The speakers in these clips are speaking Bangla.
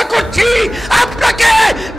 ঘোষণা করছি, আপনাকে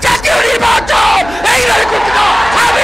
জাতীয় নির্বাচন এইভাবে করতে হবে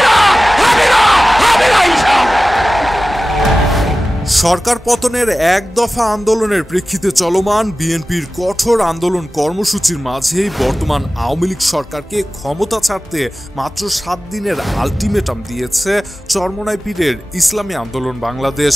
সরকার পতনের এক দফা আন্দোলনের প্রেক্ষিতে চলমান বিএনপির কঠোর আন্দোলন কর্মসূচির মাঝেই বর্তমান আওয়ামী লীগ সরকারকে ক্ষমতা ছাড়তে মাত্র সাত দিনের আলটিমেটাম দিয়েছে চরমনাই পীরের ইসলামী আন্দোলন বাংলাদেশ।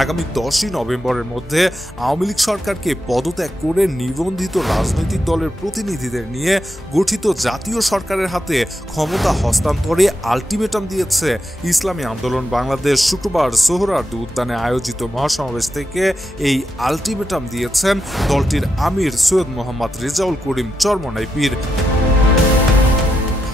আগামী দশই নভেম্বরের মধ্যে আওয়ামী লীগ সরকারকে পদত্যাগ করে নিবন্ধিত রাজনৈতিক দলের প্রতিনিধিদের নিয়ে গঠিত জাতীয় সরকারের হাতে ক্ষমতা হস্তান্তরে আলটিমেটাম দিয়েছে ইসলামী আন্দোলন বাংলাদেশ শুক্রবার সোহরার্দি উদ্যানে আয়োজিত মহাসমাবেশ থেকে এই আলটিমেটাম দিয়েছেন দলটির আমির সৈয়দ মোহাম্মদ রেজাউল করিম চরমনাই পীর।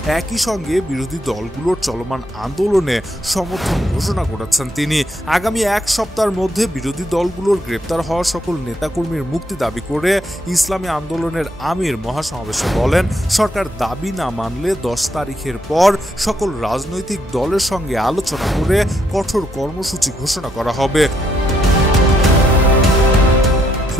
একই সঙ্গে বিরোধী দলগুলোর চলমান আন্দোলনে সমর্থন ঘোষণা করেছেন তিনি। আগামী এক সপ্তাহের মধ্যে বিরোধী দলগুলোর গ্রেপ্তার হওয়া সকল নেতাকর্মীর মুক্তি দাবি করে ইসলামী আন্দোলনের আমির মহাসমাবেশে বলেন, সরকার দাবি না মানলে দশ তারিখের পর সকল রাজনৈতিক দলের সঙ্গে আলোচনা করে কঠোর কর্মসূচি ঘোষণা করা হবে।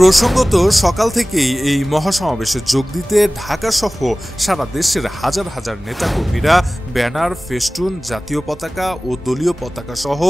প্রসঙ্গত, সকাল থেকেই এই মহাসমাবেশে যোগ দিতে ঢাকা সহ সারা দেশের হাজার হাজার নেতাকর্মীরা ব্যানার, ফেস্টুন, জাতীয় পতাকা ও দলীয় পতাকা সহ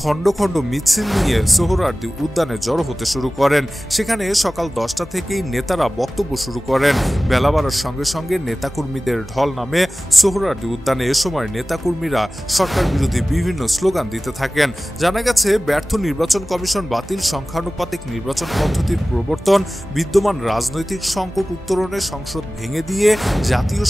খণ্ড খণ্ড মিছিল নিয়ে সোহরার্দি উদ্যানে জড়ো হতে শুরু করেন। সেখানে সকাল দশটা থেকেই নেতারা বক্তব্য শুরু করেন। বেলা বাড়ার সঙ্গে সঙ্গে নেতাকর্মীদের ঢল নামে সোহরার্দি উদ্যানে এ সময় নেতাকর্মীরা সরকার বিরোধী বিভিন্ন স্লোগান দিতে থাকেন। জানা গেছে, ব্যর্থ নির্বাচন কমিশন বাতিল, সংখ্যানুপাতিক নির্বাচন পদ্ধতির প্রবর্তন, বিদ্যমান রাজনৈতিক সংকট উত্তরণে সংসদ ভেঙে দিয়ে জাতীয়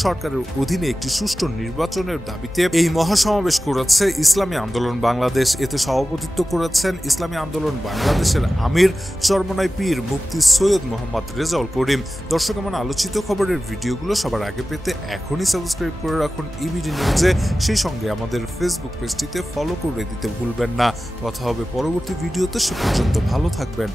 সরকারের অধীনে একটি সুষ্ঠু নির্বাচনের দাবিতে এই মহাসমাবেশ করেছে ইসলামী আন্দোলন বাংলাদেশ। এতে সভাপতিত্ব করেছেন ইসলামী আন্দোলন বাংলাদেশের আমির, চরমনাই পীর মুফতি সৈয়দ মোহাম্মদ রেজাউল করিম। দর্শক, এমন আলোচিত খবরের ভিডিওগুলো সবার আগে পেতে এখনই সাবস্ক্রাইব করে রাখুন ইবিডি নিউজে সেই সঙ্গে আমাদের ফেসবুক পেজটিতে ফলো করে দিতে ভুলবেন না। কথা হবে পরবর্তী ভিডিওতে। সে পর্যন্ত ভালো থাকবেন।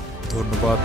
ধন্যবাদ।